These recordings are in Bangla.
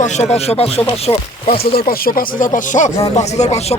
পাঁচশো পাঁচশো পাঁচশো পাঁচশো পাঁচ হাজার পাঁচশো পাঁচ হাজার পাঁচশো পাঁচ হাজার পাঁচশো।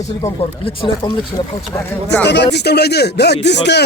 আছে কম কর লিখছি না কম লিখছি না পাঁচশো ব্যাগ দিস না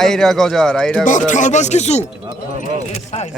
আইরা গজার আইরা বাপ খাওয়ার বাস কিছু?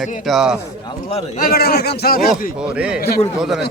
একটা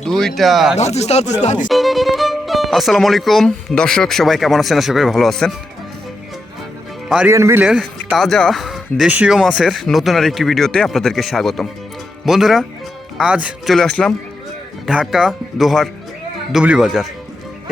দুইটা। আসসালামু আলাইকুম। দর্শক সবাই কেমন আছেন? আশা করি ভালো আছেন। আরিয়ান বিলের তাজা দেশীয় মাছের নতুন আর একটি ভিডিওতে আপনাদেরকে স্বাগতম। বন্ধুরা আজ চলে আসলাম ঢাকা, দোহার, দুবলি বাজার।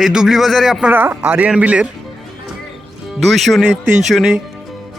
এই দুবলি বাজারে আপনারা আরিয়ান বিলের দুইশো নি তিনশো নি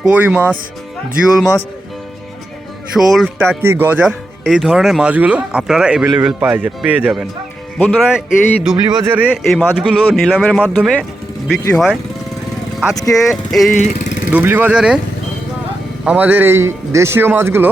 কই মাছ, জিওল মাছ, শোল, টাকি, গজার এই ধরনের মাছগুলো আপনারা অ্যাভেলেবেল পাওয়া যায় পেয়ে যাবেন। বন্ধুরা, এই দুবলি বাজারে এই মাছগুলো নিলামের মাধ্যমে বিক্রি হয়। আজকে এই দুবলি বাজারে আমাদের এই দেশীয় মাছগুলো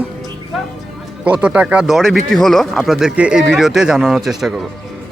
কত টাকা দরে বিক্রি হলো আপনাদেরকে এই ভিডিওতে জানানোর চেষ্টা করব।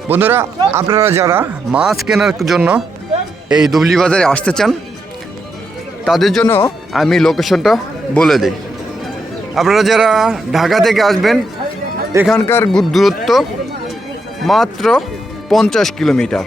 বন্ধুরা আপনারা যারা মাছ কেনার জন্য এই দুবলি বাজারে আসতে চান তাদের জন্য আমি লোকেশনটা বলে দিই। আপনারা যারা ঢাকা থেকে আসবেন এখানকার দূরত্ব মাত্র পঞ্চাশ কিলোমিটার।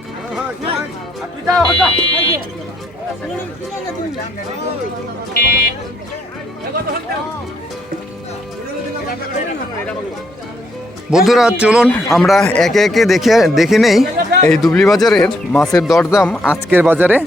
বন্ধুরা চলুন আমরা একে একে দেখে দেখে নেই এই দুবলি বাজারের মাছের দরদাম আজকের বাজারে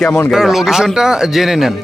কেমন গেল। লোকেশনটা জেনে নেন।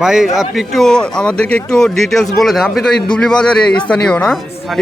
ভাই আপনি একটু আমাদেরকে একটু ডিটেলস বলে দেন। আপনি তো এই দুবলি বাজারে স্থানীয় না?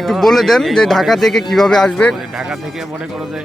একটু বলে দেন যে ঢাকা থেকে কীভাবে আসবে। ঢাকা থেকে মনে করো যে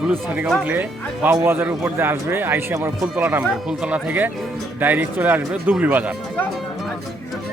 গুলুস্থান থেকে উঠলে বাবুবাজারের উপর দিয়ে আসবে আইসে আমার ফুলতলা নামবে। ফুলতলা থেকে ডাইরেক্ট চলে আসবে দুবলি বাজার।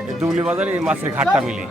এই দুবলি বাজারে এই মাছের ঘাটটা মিলে।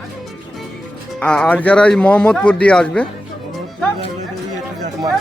আর যারা এই মোহাম্মদপুর দিয়ে আসবে? তোমার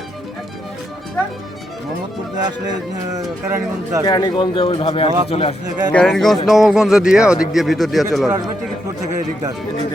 কেরানীগঞ্জে ওইভাবে চলে আসবে। ক্যারেনগঞ্জ নবগঞ্জ দিয়ে ওদিক দিয়ে ভিতর দিয়ে চলে আসবে।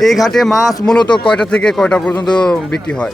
এই ঘাটে মাছ মূলত কয়টা থেকে কয়টা পর্যন্ত বিক্রি হয়?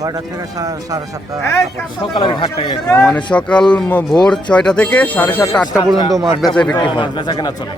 সকালের ঘাটটাই মানে সকাল ভোর ছয়টা থেকে সাড়ে সাতটা আটটা পর্যন্ত মাছ বেচায় বিক্রি হয়। মাছ বেচা কেনা চলে।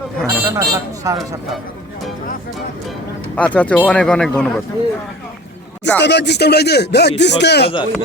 আচ্ছা আচ্ছা অনেক অনেক ধন্যবাদ।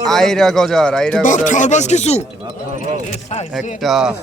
আইরা কিছু। একটা।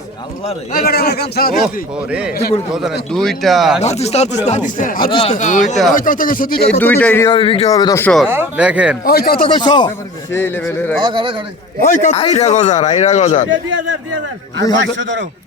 দুইটা। এই বিক্রি হবে দর্শক? দেখেন। ওই আইরা আইরা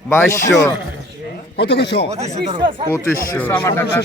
বাইশশো। কত কইছ পঁচিশশো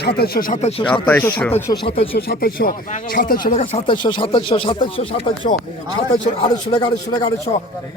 সাতাইশশো সাতাইশশো সাতাইশশো সাতাইশশো সাতাইশশো সাতাইশশো টাকা সাতাইশশো সাতাইশশো সাতাইশশো সাতাইশশো সাতাইশশো আড়াইশো টাকা আড়াইশো টাকা আড়াইশো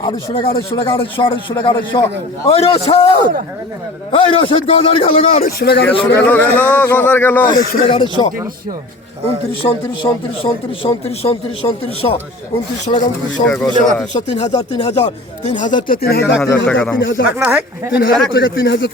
আড়াইশো টাকা আড়াইশো টাকা আড়াইশো আড়াইশো টাকা আড়াইশো ওই রসদ এই রসদ গজার গেল আড়াইশো টাকা আড়াইশো টাকা গজার গেল আড়াইশো টাকা আড়াইশো উনত্রিশশো উনত্রিশশো উনত্রিশশো উনত্রিশশো উনত্রিশশো উনত্রিশশো উনত্রিশশো উনত্রিশশো টাকা উনত্রিশশো উনত্রিশশো উনত্রিশশো তিন হাজার তিন হাজার তিন হাজার তিন হাজার। তিন হাজার তিন হাজার তিন হাজার তিন হাজার টাকা তিন হাজার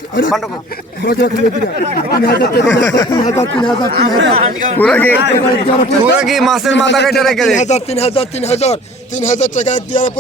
মাছের মাথা কেটে রেখে তিন হাজার তিন হাজার তিন হাজার তিন হাজার টাকা এক দিয়ারা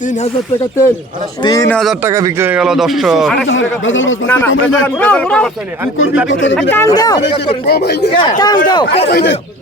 তিন হাজার টাকা তিন হাজার টাকা বিক্রি হয়ে গেল দর্শক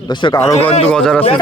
দর্শক আরও গন্ধ গজার আছে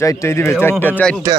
চারটাই দিবে চারটা চারটা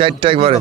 চারটা একবারে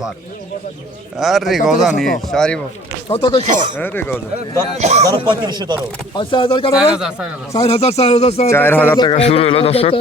আরে গজা নিয়ে সারি কত কইছ আরে গজা। আচ্ছা হাজার চার হাজার চার হাজার। চার হাজার টাকা শুরু হলো, দর্শক।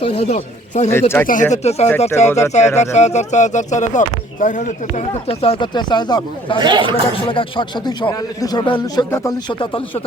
চার হাজার। চার হাজার চার হাজার চার হাজার চার হাজার চার হাজার চার হাজার চার হাজার চার হাজার চার হাজার চার হাজার চার হাজার চার হাজার চার হাজার টাকা একশো একশো দুইশো দুশো বিয়াল্লিশশো তেতাল্লিশশো তেতাল্লিশশো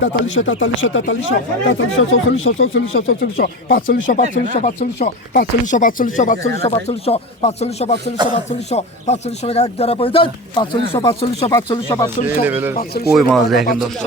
তেতাল্লিশশো তেতাল্লিশশো তেতাল্লিশশো তেতাল্লিশশো চৌচল্লিশশো চৌচল্লিশশো চৌচল্লিশশো পাঁচচল্লিশশো পাঁচচল্লিশশো পাঁচচল্লিশশো পাঁচচল্লিশশো পাঁচচল্লিশশো পাঁচচল্লিশশো পাঁচচল্লিশশো পাঁচচল্লিশশো পাঁচচল্লিশশো পাঁচচল্লিশশো টাকা এক পড়ে দেন পাঁচচল্লিশশো পাঁচচল্লিশশো পাঁচচল্লিশশো পাঁচচল্লিশশো।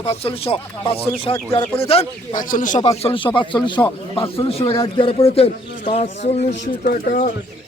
পাঁচচল্লিশশো পাঁচচল্লিশশো এক পড়ে দেন পাঁচচল্লিশশো পাঁচচল্লিশশো পাঁচচল্লিশশো পাঁচচল্লিশশো টাকা এক পড়ে দেন পাঁচচল্লিশশো টাকা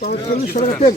পাঁচচল্লিশশো টাকা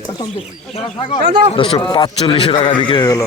দর্শক পাঁচচল্লিশশো টাকা বিক্রি হয়ে গেল।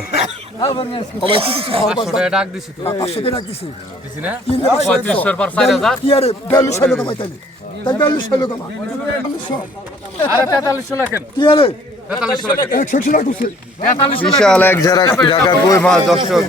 বিশাল এক যারা জায়গা কই মাছ? দর্শক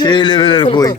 সেই লেভেলের কই?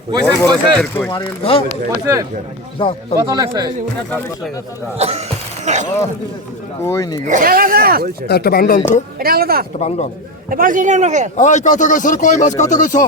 বড় কত কইছো কই মাছ কত কইছো?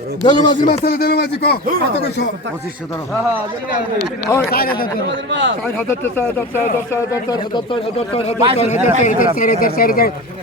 আরে তেতাল্লিশশো লেখেন কি টাকা এক কত নি তো কইছ রে কই মাছ কত কইছ দেলু মাঝি দেলু মাঝি মাছ রে দেলু মাঝি কো কত কইছ 2500 ধরো ওই 4000 টাকা 4000 4000 5000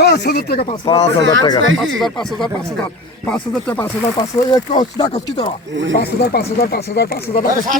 টাকা 5000 টাকা। 5000 5000 5000 5000 টাকা 5000 5000 এক কষ্ট টাকা কি তোরা 5000 5000 5000 5000 টাকা কি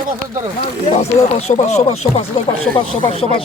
5000 500 500 500 5000 500 500 500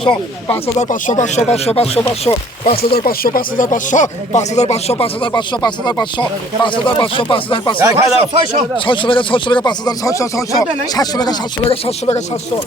5000 500 500 500 500 500 5000 500 5000 500 5000 500 5000 500 5000 500 5000 500 5000 500 ছয়শো টাকা ছয়শো টাকা পাঁচ হাজার ছয়শো ছয়শো সাতশো টাকা সাতশো টাকা সাতশো টাকা সাতশো।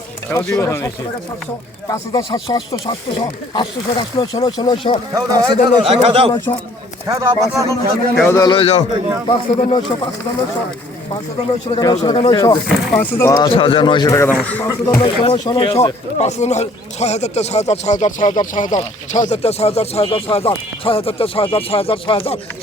পাঁচ হাজার সাতশো আটশো সাতশো আটশো টাকা ষোলো ষোলো ষোলোশো পাঁচ হাজার নয়শো নয়শো নয়শো পাঁচ হাজার নয়শো পাঁচ হাজার নয়শো। পাঁচ হাজার হাজার নয়শো টাকা দাম। ছয় হাজার ছয় হাজার ছয় হাজার ছয় হাজার ছয় হাজার ছয় হাজার ছয় হাজার ছয়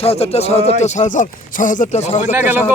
হাজারটা ছয় হাজার ছয় হাজার ছয় হাজার ছয় হাজার ছয় হাজার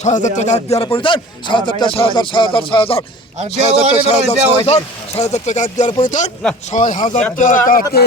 ছয় হাজার টাকা এক দেওয়ার ছয় ছয় হাজার ছয় হাজার ছয় হাজার ছয় হাজারটা ছয় হাজার ছয় হাজার ছয় হাজার টাকা এক দেওয়ার ছয় হাজার টাকা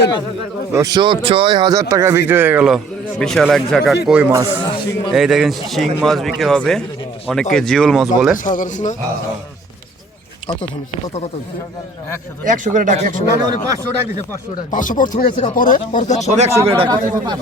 দর্শক ছয় হাজার টাকা বিক্রি হয়ে গেল। বিশাল এক ঝাঁকা কই মাছ? এই দেখেন শিং মাছ বিক্রি হবে। অনেকে জিওল মাছ বলে। একশো করে ডাক একশো পাঁচশো টাকা দিছে পাঁচশো টাকা পাঁচশো প্রথমে গেছে গা, পরে পরে একশো করে ডাক।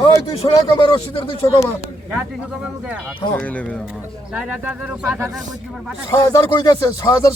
ওই দুইশো টাকা কমে রসিদের দুইশো কমা। ছয় হাজার কই গেছে? ছয় হাজার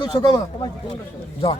দুইশো কমা। যা।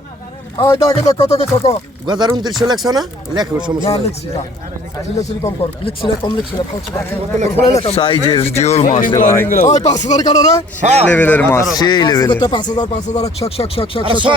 ওই দাগে দেখ কত কে ছক গজার উনত্রিশশো লেখছো না লেখো সমস্যা না লিখছি না লিখছি কম কর লিখছি না কম লিখছি না সাইজের জিওল মাছ রে ভাই ওই 5000 কারও রে সেই লেভেলের মাছ সেই লেভেলের 5000 5000 শক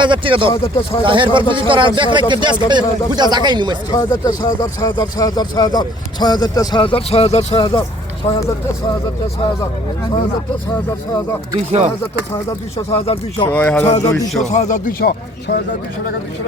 ছয় হাজার ছয় হাজার ছয় হাজার ছয় হাজারটা ছয় হাজারটা ছয় হাজার ছয় হাজারটা ছয় হাজার ছয় হাজার দুইশো হাজারটা ছয় হাজার দুইশো ছয় হাজার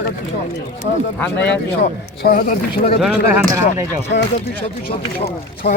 দুইশো ছয় হাজার দুইশো। ছয় হাজার দুইশো ছয় হাজার দুইশো টাকা দুইশো টাকা দুইশো ছয়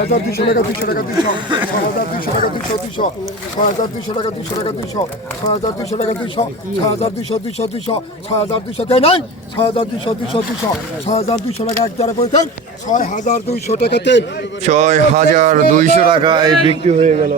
হাজার দুইশো টাকা দুইশো ছয় হাজার দুইশো দুইশো দুইশো ছয় হাজার দুইশো টাকা দুইশো টাকা দুইশো ছয় হাজার দুইশো টাকা দুইশো দুইশো ছয় হাজার দুইশো টাকা দুইশো টাকা দুইশো ছয় হাজার দুইশো টাকা দুইশো ছয় হাজার দুইশো দুইশো দুইশো ছয় হাজার দুইশো কে নাই ছয় হাজার দুইশো দুইশো দুইশো ছয় হাজার দুইশো টাকা এক দ্বারা বলতেন ছয় হাজার দুইশো টাকা তেল ছয় হাজার দুইশো টাকায় বিক্রি হয়ে গেল।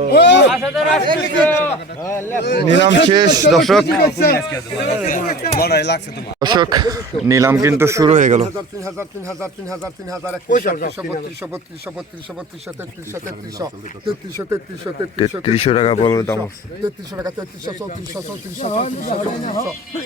নিলাম শেষ, দর্শক। দর্শক, নিলাম কিন্তু শুরু হয়ে গেল। তেত্রিশশো টাকা বলে দাম তেত্রিশশো টাকা, তেত্রিশশো চৌত্রিশশো চৌত্রিশশো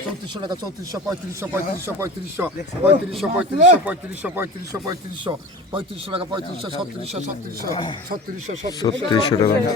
চৌত্রিশশো টাকা চৌত্রিশশো পঁয়ত্রিশশো পঁয়ত্রিশশো পঁয়ত্রিশশো পঁয়ত্রিশশো পঁয়ত্রিশশো পঁয়ত্রিশশো পঁয়ত্রিশশো পঁয়ত্রিশশো পঁয়ত্রিশশো টাকা পঁয়ত্রিশশো ছত্রিশশো ছত্রিশশো ছত্রিশশো ছত্রিশশো টাকা।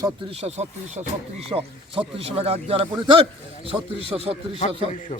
ছত্রিশশো ছত্রিশশো ছত্রিশশো ছত্রিশশো ছত্রিশশো টাকা এক জায়গায় পড়েছেন ছত্রিশশো ছত্রিশশো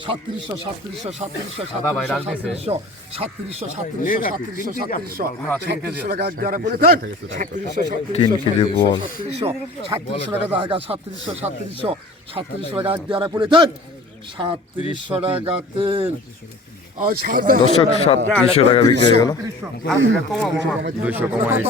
সাতত্রিশশো সাতত্রিশশো সাতত্রিশশো সাতত্রিশশো সাতত্রিশশো সাতত্রিশশো সাতত্রিশশো সাতত্রিশশো সাতত্রিশশো টাকা এক জায়গায় পড়েছেন সাতত্রিশশো। সাতত্রিশশো সাতত্রিশশো টাকা জায়গা সাতত্রিশশো সাতত্রিশশো সাতত্রিশশো টাকা এক দেওয়ার পরে সাতত্রিশশো টাকা আর সাত- দর্শক সাতত্রিশশো টাকা বিক্রি হয়ে গেল দুইশো কমাই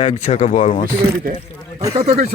এক ঝাঁকা বল মাছ কত কইছ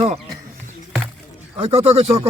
কত কইছ ক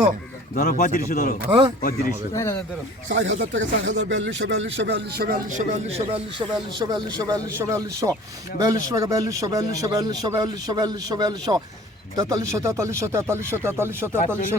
ধরো পঁয়ত্রিশশো ধরো হ্যাঁ পঁয়ত্রিশশো চার হাজার টাকা চার হাজার বিয়াল্লিশশো বিয়াল্লিশশো বিয়াল্লিশশো বিয়াল্লিশশো বিয়াল্লিশশো বিয়াল্লিশশো বিয়াল্লিশশো বিয়াল্লিশশো বিয়াল্লিশশো বিয়াল্লিশশো টাকা বিয়াল্লিশশো বিয়াল্লিশশো বিয়াল্লিশশো বিয়াল্লিশশো বিয়াল্লিশশো বিয়াল্লিশশো তেতাল্লিশশো তেতাল্লিশশো তেতাল্লিশশো তেতাল্লিশশো তেতাল্লিশশো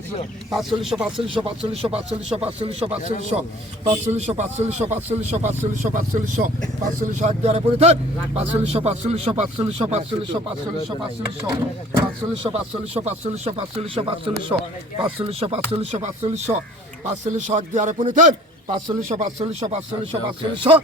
পাঁচচল্লিশশো পাঁচচল্লিশশো পাঁচচল্লিশশো পাঁচচল্লিশশো পাঁচচল্লিশশো পাঁচচল্লিশশো পাঁচচল্লিশশো পাঁচচল্লিশশো পাঁচচল্লিশশো পাঁচচল্লিশশো পাঁচচল্লিশশো এক দুয়ারে পরিতে পাঁচচল্লিশশো পাঁচচল্লিশশো পাঁচচল্লিশশো পাঁচচল্লিশশো পাঁচচল্লিশশো পাঁচচল্লিশশো পাঁচচল্লিশশো পাঁচচল্লিশশো পাঁচচল্লিশশো পাঁচচল্লিশশো পাঁচচল্লিশশো পাঁচচল্লিশশো পাঁচচল্লিশশো পাঁচচল্লিশশো পাঁচচল্লিশশো এক দুয়ারে পরিতে পাঁচচল্লিশশো পাঁচচল্লিশশো পাঁচচল্লিশশো পাঁচচল্লিশশো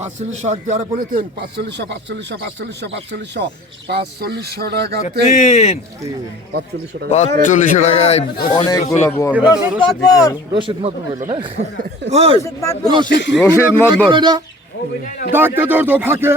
পাঁচচল্লিশশো এক দুয়ারে পলিথিন পাঁচচল্লিশশো পাঁচচল্লিশশো পাঁচচল্লিশশো পাঁচচল্লিশশো পাঁচচল্লিশশো টাকা তিন। পাঁচচল্লিশশো টাকা। পাঁচচল্লিশশো টাকায় অনেকগুলো বল। রশিদ মত বলল না? রশিদ রশিদ মত ডাকতে তোর তো ফাঁকে।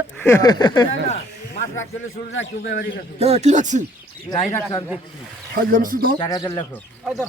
কি রাখছি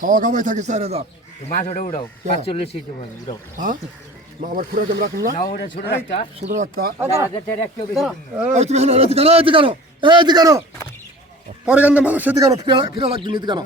খাওয়া খাওয়াই থাকে চার হাজার। মাছ ওটা উড়াও। পাঁচচল্লিশ উড়াও। হ্যাঁ? আমার খুঁড়া কেমন রাখুন না। ছোট রাখতা ছোট রাখতা এই তুমি কেন পরে গান মানুষ সেটি কেন ফিরা ফিরা লাগবে না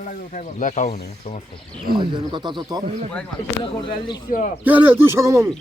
লেখাও নেই সমস্যা কথা তো। কেলে আমি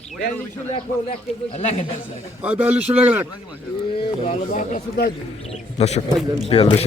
বিয়াল্লিশশো লেখ। দর্শক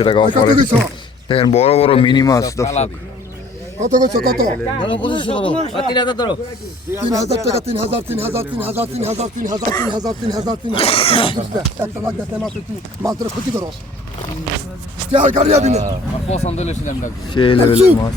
টাকা দেখেন বড় বড় মিনি মাছ দর্শক। কত কইছো কত তিন হাজার ধরো তিন হাজার টাকা তিন হাজার তিন হাজার তিন হাজার তিন হাজার তিন হাজার তিন মাত্র ক্ষতি করো আর গাড়ি দিনে পছন্দ মাছ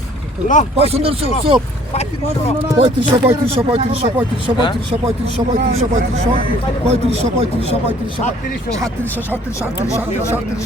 পছন্দের সুপ সুপ পঁয়ত্রিশশো পঁয়ত্রিশশো পঁয়ত্রিশশো পঁয়ত্রিশশো পঁয়ত্রিশশো পঁয়ত্রিশশো পঁয়ত্রিশশো পঁয়ত্রিশশো পঁয়ত্রিশশো পঁয়ত্রিশশো পঁয়ত্রিশশো সাতত্রিশশো সাতত্রিশ সাতত্রিশ সাতত্রিশ সাতত্রিশ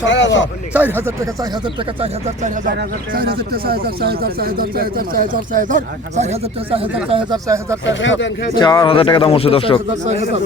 চার হাজার টাকা চার হাজার টাকা চার হাজার চার হাজার চার হাজার টাকা চার হাজার চার হাজার চার হাজার চার হাজার চার হাজার চার হাজার চার হাজার টাকা চার হাজার চার হাজার চার হাজার চার হাজার চার হাজার টাকা দাম হচ্ছে দর্শক চার হাজার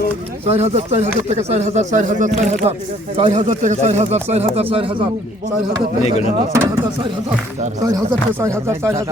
চার হাজার চার হাজার টাকা চার হাজার চার হাজার চার হাজার চার হাজার টাকা চার হাজার চার হাজার চার হাজার চার হাজার চার হাজার চার হাজার টাকা চার হাজার চার হাজার চার হাজার অনেক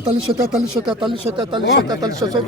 ডাক দিয়ে একশো একশো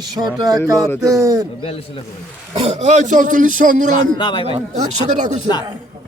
একশো টাকা এই চৌচল্লিশশো এক জায়গায় সিংড়া মাছ দর্শক ট্যাংরা মাছ দেখেন ট্যাংরা পুটি সব আছে দুই টাকা দেওয়া হয়েছে না? ধরো তুমি দুইটা করব তুমি আবার দুইটা করব কি কত কত কত দুই হাজার টাকা এতগুলো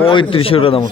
পঁয়ত্রিশশো টাকা দাম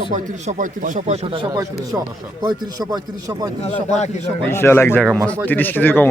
বিশাল এক জায়গা মাছ তিরিশ কেজির কম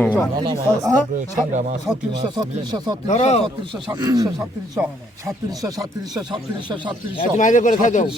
ছত্রিশশো ছত্রিশশো ছত্রিশশো সাতত্রিশশো সাতত্রিশশো সাতত্রিশশো সাতত্রিশশো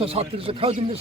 সাতত্রিশশো সাতত্রিশশো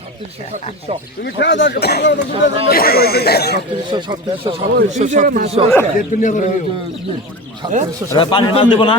পানির মাছ দেবো না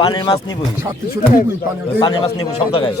পানির মাছ নিবই পানির মাছ নিবো সব জায়গায়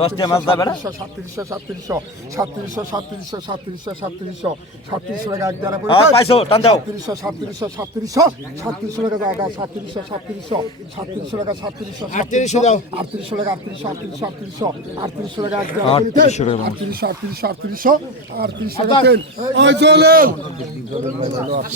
দশটা মাছ যাবে না সাতত্রিশশো সাতত্রিশশো সাতত্রিশশো সাতত্রিশশো সাতত্রিশশো সাতত্রিশশো সাতত্রিশশো টাকা এক দ্বারা হ্যাঁ, পাইছো, টান দাও। সাতত্রিশশো সাতত্রিশশো সাতত্রিশশো সাতত্রিশশো টাকা জায়গা সাতত্রিশশো সাতত্রিশশো সাতত্রিশশো টাকা সাতত্রিশশো আটত্রিশশো আটত্রিশশো টাকা আটত্রিশশো আটত্রিশশো আটত্রিশশো আটত্রিশশো টাকা এক দ্বারা আটত্রিশশো আটত্রিশশো আটত্রিশশো আটত্রিশশো টাকা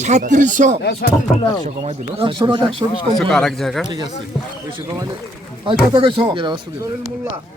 সাতত্রিশশো একশো টাকা একশো বিশ কম আর এক জায়গা? আই কত কইছো?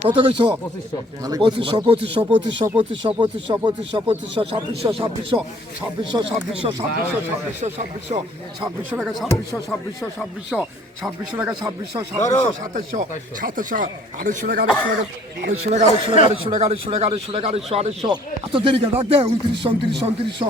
কত কইছো? পঁচিশশো। পঁচিশশো পঁচিশশো পঁচিশশো পঁচিশশো পঁচিশশো পঁচিশশো ছাব্বিশশো ছাব্বিশশো ছাব্বিশশো ছাব্বিশশো ছাব্বিশশো ছাব্বিশশো ছাব্বিশশো ছাব্বিশশো টাকা ছাব্বিশশো ছাব্বিশশো ছাব্বিশশো ছাব্বিশশো টাকা ছাব্বিশশো ছাব্বিশশো সাতাশশো সাতাশশো আড়াইশো টাকা আড়াইশো টাকা আড়াইশো টাকা আড়াইশো টাকা আড়াইশো টাকা আড়াইশো টাকা আড়াইশো টাকা আড়াইশো এত দেরি কেন? রাখ দে উনত্রিশশো উনত্রিশশো উনত্রিশশো।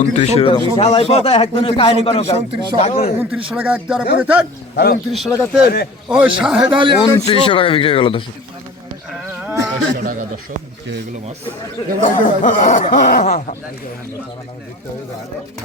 উনত্রিশশো? উনত্রিশশো উনত্রিশশো টাকা এক দ্বারা করে। দেন উনত্রিশশো টাকা তেল ওই শাহেদ আলী উনত্রিশশো টাকা বিক্রি হয়ে গেল দর্শক।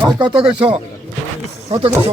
ওই কত কইছ? কত কইছ?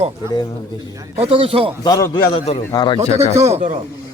কত কইছ? ধরো দুই হাজার ধরো। কত কইছ?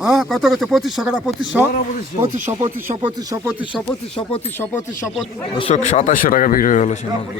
হ্যাঁ কত কইছ? পঁচিশশো টাকা পঁচিশশো? পঁচিশশো। পঁচিশশো পঁচিশশো পঁচিশশো পঁচিশশো পঁচিশশো পঁচিশশো পঁচিশশো দর্শক সাতাশশো টাকা বিক্রি হয়ে গেল সেই মাছগুলো।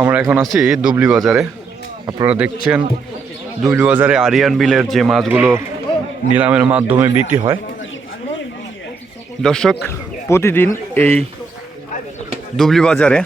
আমরা এখন আছি দুবলি বাজারে। আপনারা দেখছেন দুবলি বাজারে আরিয়ান বিলের যে মাছগুলো নিলামের মাধ্যমে বিক্রি হয়। দর্শক, প্রতিদিন এই দুবলি বাজারে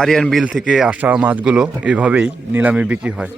আরিয়ান বিল থেকে আসা মাছগুলো এভাবেই নিলামে বিক্রি হয়।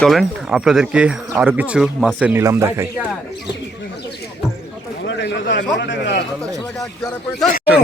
চলেন, আপনাদেরকে আরও কিছু মাছের নিলাম দেখাই।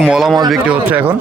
মলা মাছ বিক্রি হচ্ছে এখন?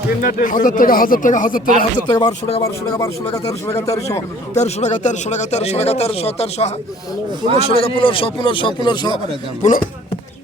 হাজার টাকা হাজার টাকা হাজার টাকা হাজার টাকা বারোশো টাকা বারোশো টাকা বারোশো টাকা তেরোশো টাকা তেরোশো তেরোশো টাকা তেরোশো টাকা তেরোশো টাকা তেরোশো তেরোশো পনেরোশো টাকা পনেরোশো পনেরোশো পনেরোশো পনেরো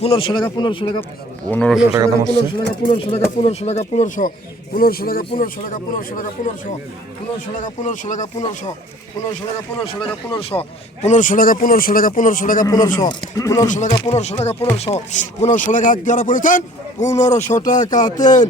পনেরোশো টাকা পনেরোশো টাকা পনেরোশো টাকা দাম হচ্ছে পনেরোশো টাকা পনেরোশো টাকা পনেরোশো পনেরোশো টাকা পনেরোশো টাকা পনেরোশো টাকা পনেরোশো পনেরোশো টাকা পনেরোশো টাকা পনেরোশো পনেরোশো টাকা পনেরোশো টাকা পনেরোশো পনেরোশো টাকা পনেরোশো টাকা পনেরোশো টাকা পনেরোশো পনেরোশো টাকা পনেরোশো টাকা পনেরোশো পনেরোশো টাকা এক দ্বারা পড়েছেন পনেরোশো টাকা তেল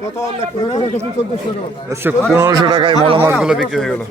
টাকা পনেরোশো টাকায় বিক্রি হয়ে গেল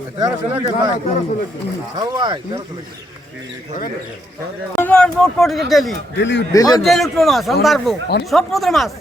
সব পদের মাছ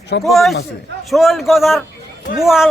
শোল বোয়াল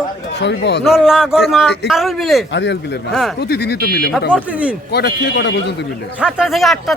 নল্লা গরমা আরল বিলে আরিয়াল বিলের। মাছ। হ্যাঁ। প্রতিদিনই তো মিলে হ্যাঁ, প্রতিদিন। কয়টা থেকে কয়টা পর্যন্ত মিলে? সাতটা থেকে আটটা